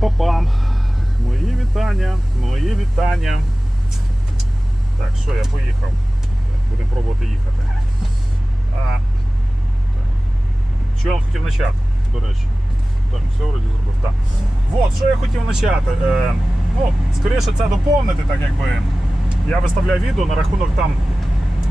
Пам-пам-пам. Мої вітання, мої вітання. Так, що, я поїхав. Будемо пробувати їхати. А. Що я хотів почати, до речі? Так, все вроді зробив. Так. От, що я хотів почати. Е, ну, скоріше це доповнити, так якби. Я виставляв відео на рахунок там,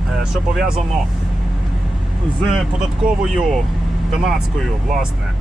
е, що пов'язано з податковою канадською, власне.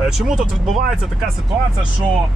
Е, Чому тут відбувається така ситуація, що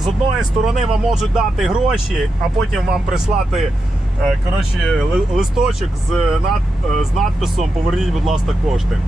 з одної сторони вам можуть дати гроші, а потім вам прислати е, коротше, листочок з, над, е, з надписом Поверніть, будь ласка, кошти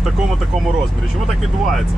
в такому такому розмірі. Чому так відбувається?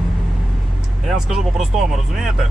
Я скажу по-простому, розумієте?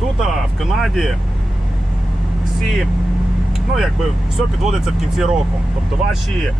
Тут, в Канаді, всі, ну якби все підводиться в кінці року. Тобто ваші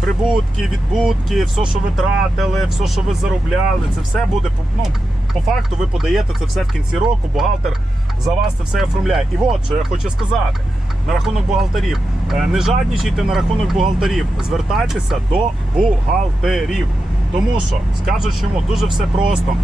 прибутки, відбутки, все, що ви тратили, все, що ви заробляли, це все буде ну, по факту. Ви подаєте це все в кінці року. Бухгалтер за вас це все оформляє. І от що я хочу сказати на рахунок бухгалтерів. Е, Не жаднічайте на рахунок бухгалтерів, звертайтеся до бухгалтерів. Тому що скажуть, чому дуже все просто.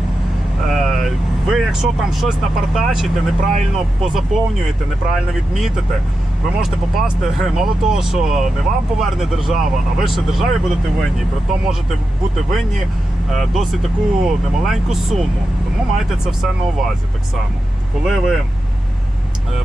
Е, Ви, якщо там щось напартачите, неправильно позаповнюєте, неправильно відмітите, ви можете попасти, мало того, що не вам поверне держава, а ви ще державі будете винні. При тому можете бути винні е, досить таку немаленьку суму. Тому майте це все на увазі так само. Коли ви е,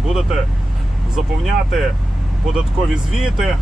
будете заповняти податкові звіти,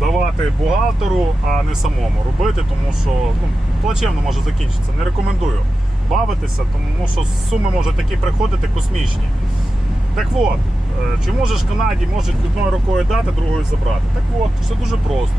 давати бухгалтеру, а не самому робити, тому що ну, плачевно може закінчитися. Не рекомендую бавитися, тому що суми можуть такі приходити космічні. Так от, е, чому же ж Канаді можуть одною рукою дати, другою забрати? Так от, все дуже просто.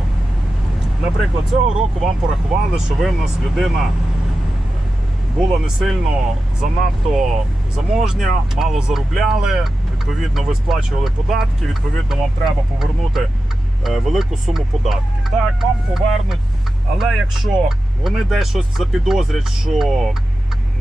Наприклад, цього року вам порахували, що ви в нас людина була не сильно занадто заможня, мало заробляли. Відповідно, ви сплачували податки. Відповідно, вам треба повернути е, велику суму податків. Так, вам повернуть. Але якщо вони десь щось запідозрять, що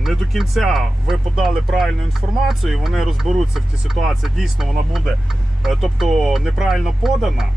не до кінця ви подали правильну інформацію, і вони розберуться в тій ситуації, дійсно вона буде, е, тобто неправильно подана.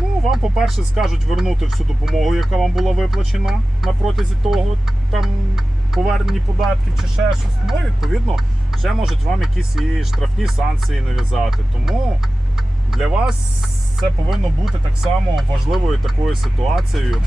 Ну, вам, по-перше, скажуть вернути всю допомогу, яка вам була виплачена на протязі того там повернені податків чи ще щось. Ну, відповідно, ще можуть вам якісь і штрафні санкції нав'язати. Тому для вас це повинно бути так само важливою такою ситуацією,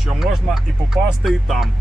що можна і попасти і там.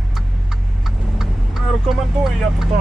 Ну, Рекомендую я тут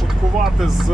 шуткувати з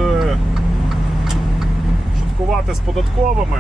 шуткувати з податковими.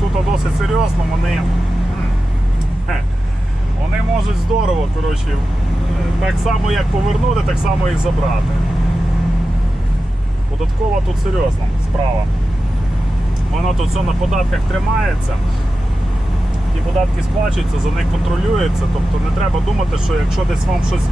Тут досить серйозно вони. Вони можуть здорово, коротше, е, так само як повернути, так само і забрати. Податкова тут серйозна справа. Вона тут все на податках тримається. І податки сплачуються, за них контролюється. Тобто не треба думати, що якщо десь вам щось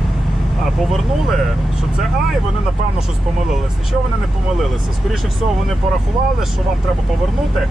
повернули, що це ай, вони напевно щось помилились. Нічого вони не помилилися. Скоріше всього, вони порахували, що вам треба повернути,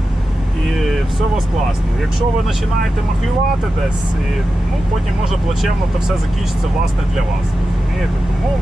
і все у вас класно. Якщо ви починаєте махлювати десь, і, ну, потім може плачевно то все закінчиться власне для вас. Розумієте? Тому,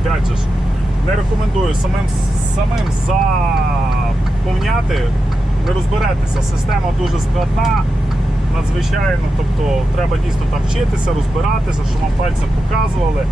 опять же не рекомендую самим, самим заповняти, не розберетеся. Система дуже складна надзвичайно. Тобто треба дійсно там вчитися, розбиратися, що вам пальцем показували.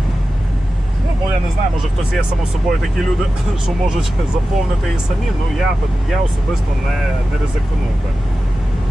Ну, бо я не знаю, може хтось є само собою такі люди, що можуть заповнити і самі. Ну я я особисто не, не ризикнув би.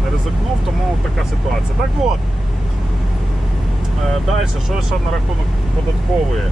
Не ризикнув, тому така ситуація. Так от. Е, Далі, що ще на рахунок податкової?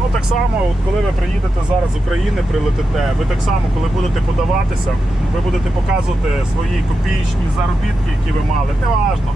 Ну так само, от коли ви приїдете зараз з України, прилетите, ви так само, коли будете подаватися, ви будете показувати свої копійчні заробітки, які ви мали. Неважно,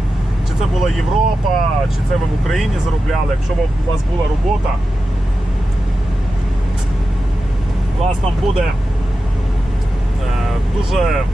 чи це була Європа, чи це ви в Україні заробляли. Якщо у вас була робота, у вас там буде е, дуже,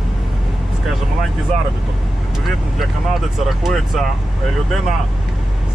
скажімо, маленький заробіток. Відповідно, для Канади це рахується людина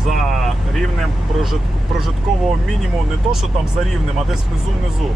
за рівнем прожит- прожиткового мінімуму, не то, що там за рівнем, а десь внизу-внизу.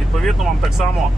Відповідно, вам так само,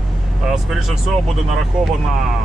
е, скоріше всього, буде нарахована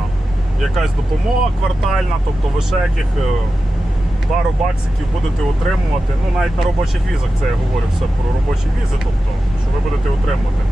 якась допомога квартальна, тобто ви яких е, пару баксиків будете отримувати. Ну, навіть на робочих візах це я говорю все про робочі візи, тобто, що ви будете отримувати.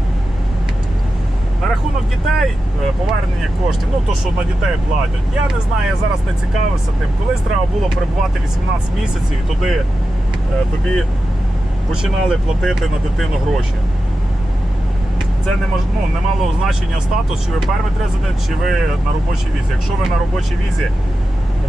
На рахунок дітей, е, повернення коштів, ну то, що на дітей платять, я не знаю, я зараз не цікавився тим. Колись треба було перебувати 18 місяців і туди тобі починали платити на дитину гроші. Це не, мож, ну, не мало значення статус, чи ви пермит резидент, чи ви на робочій візі. Якщо ви на робочій візі,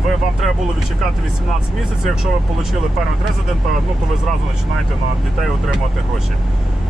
ви, вам треба було відчекати 18 місяців. Якщо ви отримали пермит резидента, ну, то ви зразу починаєте на дітей отримувати гроші.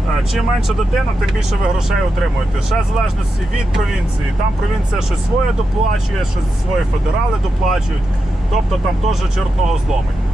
Е, Чим менша дитина, тим більше ви грошей отримуєте. Ще в залежності від провінції. Там провінція щось своє доплачує, щось своє федерали доплачують. Тобто там теж чортного зломить.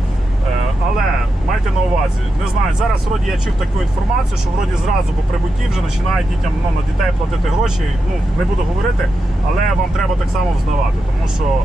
Е, Але майте на увазі, не знаю, зараз вроді я чув таку інформацію, що вроді зразу по прибутті вже починають дітям ну, на дітей платити гроші. Ну не буду говорити, але вам треба так само взнавати, тому що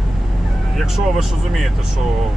якщо ви ж розумієте, що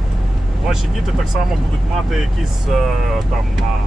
ваші діти так само будуть мати якісь е, там на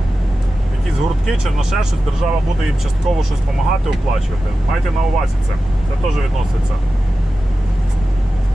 якісь гуртки чи на ще щось, держава буде їм частково щось допомагати оплачувати. Майте на увазі це. Це теж відноситься.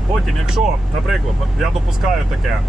Потім, якщо, наприклад, я допускаю таке.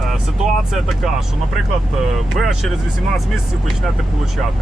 Е, Ситуація така, що, наприклад, е, ви через 18 місяців почнете получати.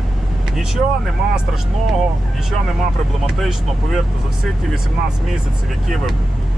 Нічого нема страшного, нічого нема проблематичного. Повірте, за всі ті 18 місяців, які ви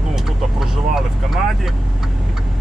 ну, тут проживали в Канаді,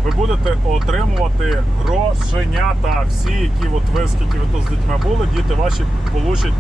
ви будете отримувати грошенята. Всі, які от ви, скільки ви тут з дітьми були, діти ваші получать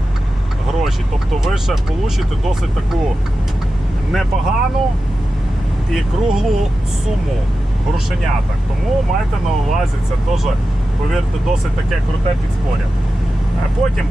гроші. Тобто ви ще получите досить таку непогану і круглу суму грошенята. Тому майте на увазі, це теж, повірте, досить таке круте підспоря. Е, Потім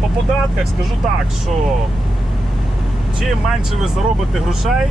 по податках скажу так, що чим менше ви заробите грошей,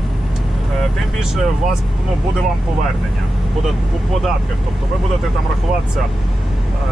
е, тим більше у вас ну, буде вам повернення по податках. Тобто ви будете там рахуватися,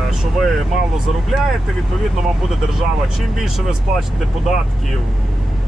е, що ви мало заробляєте, відповідно вам буде держава. Чим більше ви сплачете податків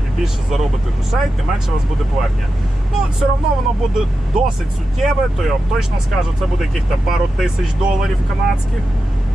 і більше заробите грошей, тим менше у вас буде повернення. Ну, все одно воно буде досить суттєве, то я вам точно скажу, це буде яких там пару тисяч доларів канадських.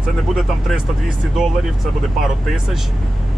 Це не буде там 300-200 доларів, це буде пару тисяч.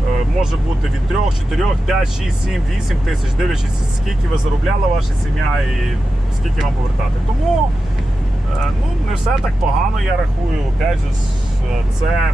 Е, Може бути від 3, 4, 5, 6, 7, 8 тисяч, дивлячись, скільки ви заробляла ваша сім'я і скільки вам повертати. Тому е, ну, не все так погано, я рахую. Опять же, е, це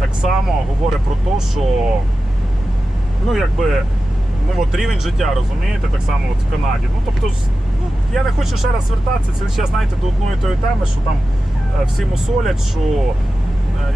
так само говорить про те, що ну, якби, ну, от рівень життя, розумієте, так само от в Канаді. Ну, тобто, ну, я не хочу ще раз звертатися, це ще, знаєте, до одної тої теми, що там всім всі мусолять, що е,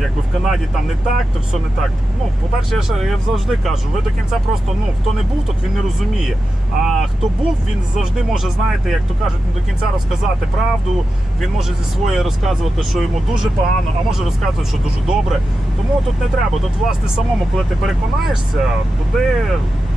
якби в Канаді там не так, то все не так. Ну, по-перше, я, я завжди кажу, ви до кінця просто, ну, хто не був, тут він не розуміє. А хто був, він завжди може, знаєте, як то кажуть, не до кінця розказати правду. Він може зі своєї розказувати, що йому дуже погано, а може розказувати, що дуже добре. Тому тут не треба. Тут, власне, самому, коли ти переконаєшся, туди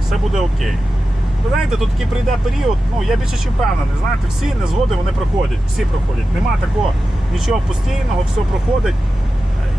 все буде окей. Ви знаєте, тут такий прийде період, ну я більше чим впевнений, знаєте, всі незгоди вони проходять, всі проходять. Нема такого нічого постійного, все проходить.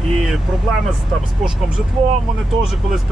І проблеми з там з пошуком житлом вони теж колись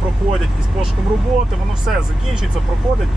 проходять, і з пошуком роботи, воно все закінчується, проходить.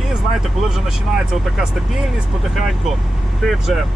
І знаєте, коли вже починається така стабільність потихеньку, ти вже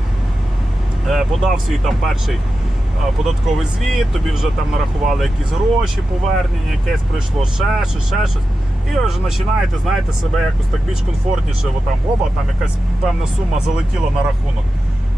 е, подав свій там перший е, податковий звіт, тобі вже там нарахували якісь гроші, повернення, якесь прийшло ще щось, ще щось. І ви вже починаєте, знаєте, себе якось так більш комфортніше, бо там оба, там якась певна сума залетіла на рахунок.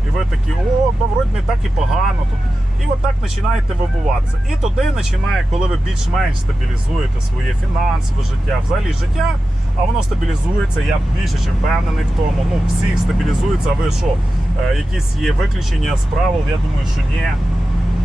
І ви такі, о, та вроді не так і погано тут. І от починаєте вибуватися. І туди починає, коли ви більш-менш стабілізуєте своє фінансове життя, взагалі життя, а воно стабілізується. Я більше чим впевнений в тому. Ну, всіх стабілізується, а ви що, е, якісь є виключення з правил? Я думаю, що ні.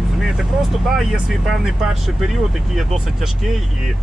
Розумієте, просто да, є свій певний перший період, який є досить тяжкий, і е,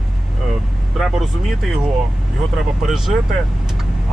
треба розуміти його, його треба пережити.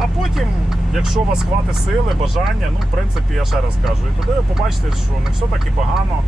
А потім, якщо у вас хватить сили, бажання, ну, в принципі, я ще раз кажу, і туди ви побачите, що не все так і погано.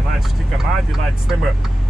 І навіть в тій Канаді, навіть з тими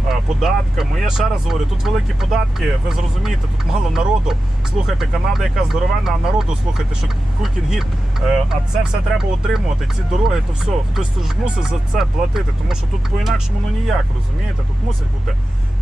е, податками. Я ще раз говорю, тут великі податки, ви зрозумієте, тут мало народу. Слухайте, Канада, яка здоровенна, а народу слухайте, що кулькін гід. Е, а це все треба отримувати. Ці дороги, то все, хтось ж мусить за це платити, тому що тут по-інакшому ну ніяк, розумієте? Тут мусять бути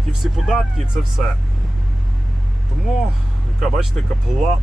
ті всі податки і це все. Тому, яка, бачите, яка пла, пл-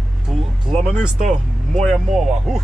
пламениста моя мова. Ух,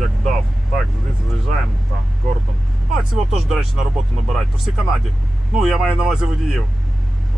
як дав. Так, заїжджаємо, так, Гордон. А от теж, до речі, на роботу набирають по всій Канаді. Ну, я маю на увазі водіїв.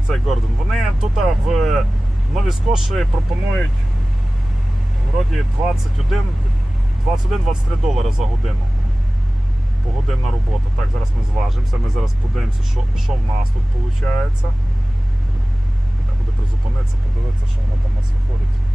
Оцей Гордон. Вони тут в Новій Скоші пропонують вроді 21 21-23 долари за годину. Погодинна робота. Так, зараз ми зважимося. Ми зараз подивимося, що, що в нас тут виходить. Треба буде призупинитися, подивитися, що воно там нас виходить.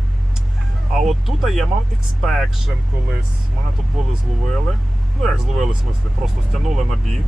А от тут я мав експекшн колись. Мене тут були зловили. Ну як зловили, в смислі, просто стягнули на бік.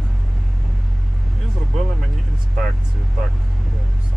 І зробили мені інспекцію. Так, дивимося.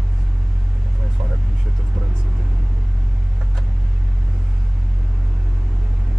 Wi-Fi включити, в принципі.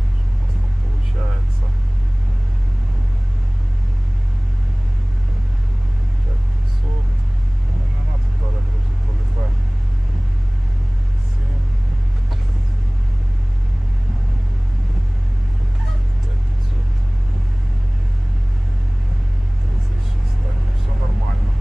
Що у нас там получається? 5500. Ну, Не надо перегрузити Wi-Fi. 7. 5500. 36. Так, ну, все нормально.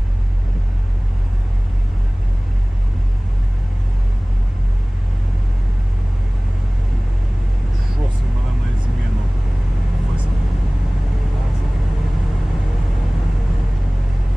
Щось у мене на зміну.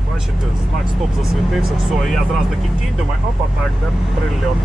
Бачите, знак стоп засвітився, все, і я зразу такий тінь, думаю, опа, так, де прильот.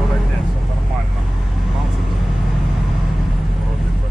Але ні, все нормально. 15. Вроді би.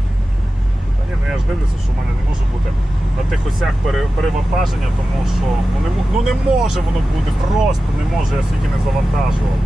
Та ні, ну я ж дивлюся, що в мене не може бути на тих осях пере- перевантаження, тому що ну не, ну не може воно бути, просто не може, я стільки не завантажував.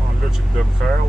О, льотчик ДНХЛ.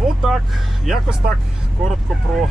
Вот так. Якось так коротко про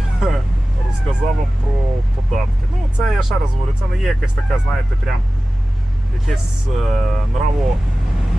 розказав вам про податки. Ну, це я ще раз говорю, це не є якась така, знаєте, прям якесь е, нраво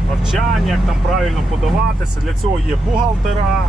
навчання, як там правильно подаватися. Для цього є бухгалтера,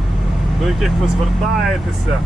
до яких ви звертаєтеся.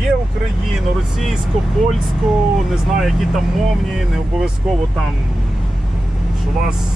Є Україну, російську, польську, не знаю, які там мовні, не обов'язково там, що вас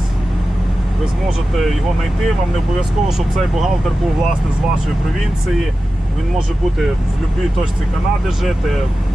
ви зможете його знайти. Вам не обов'язково, щоб цей бухгалтер був власне з вашої провінції. Він може бути в будь-якій точці Канади жити,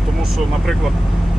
тому що, наприклад,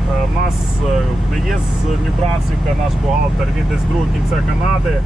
е, в нас е, не є з Нью-Брансвіка наш бухгалтер, він десь з другого кінця Канади.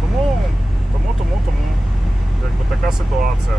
Тому, тому, тому, тому якби така ситуація.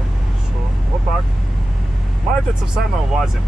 Що отак. Майте це все на увазі.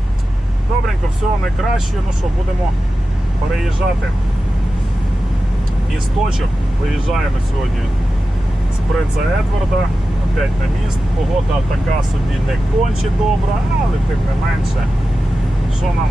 Добренько, всього найкраще. Ну що, будемо переїжджати із точок. Виїжджаємо сьогодні з принца Едварда, опять на міст. Погода така собі не конче добра, але тим не менше, що нам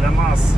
для нас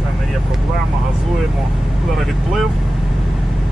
це не є проблема, газуємо. Зараз відплив.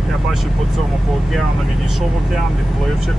Я бачу по цьому по океану відійшов океан, відпливчик.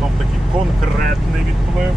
Притом такий конкретний відплив.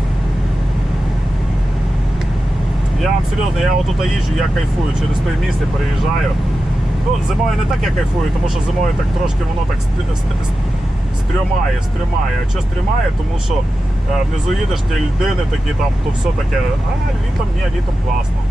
Я вам серйозно, я отут їжджу, я кайфую, через той місце переїжджаю. Ну, зимою не так я кайфую, тому що зимою так трошки воно так ст- ст- ст- стрьомає, стрьомає. А що стрьомає? Тому що е, внизу їдеш, ті льдини такі там, то все таке, а літом ні, літом класно.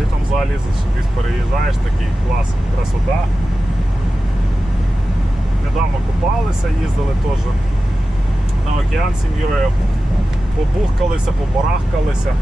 Літом взагалі десь переїжджаєш, такий клас, красота. Недавно купалися, їздили теж на океан сім'єю. Побухкалися, побарахкалися.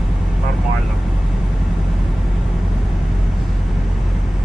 Нормально.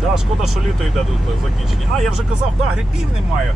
Да, шкода, що літо йде до закінчення. А, я вже казав, да, грибів немає.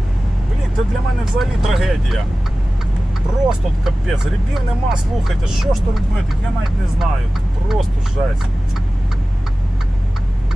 Блін, це для мене взагалі трагедія. Просто капець, грибів нема, слухайте, що ж то робити? Я навіть не знаю. Просто жесть.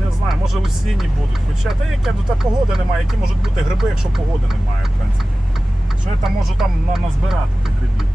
Не знаю, може осінні будуть. Хоча та яке ну, та погоди немає, які можуть бути гриби, якщо погоди немає, в принципі. Що я там можу там на- назбирати тих грибів?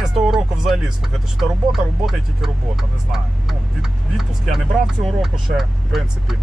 Я з того року взагалі, слухайте, що це робота, робота і тільки робота, не знаю. Ну, від, відпуск я не брав цього року ще, в принципі.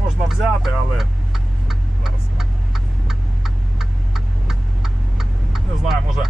Можна взяти, але зараз. Не знаю, може.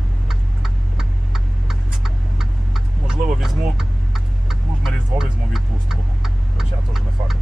Можливо, візьму. Можна Різдво візьму відпустку. Хоча теж не факт.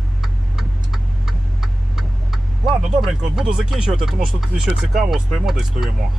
Ладно, добренько, от буду закінчувати, тому що тут ще цікаво, стоїмо десь стоїмо.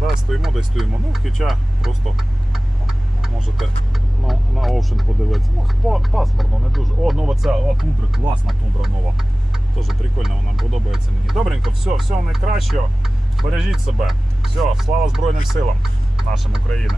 Да, стоїмо десь стоїмо. Ну, хоча просто можете на, на Ocean подивитися. Ну, по- пасмурно, не дуже. О, нова ця, о, тундра, класна тундра нова. Теж прикольно, вона подобається мені. Добренько, все, всього найкращого. Бережіть себе. Все, слава Збройним силам нашим України.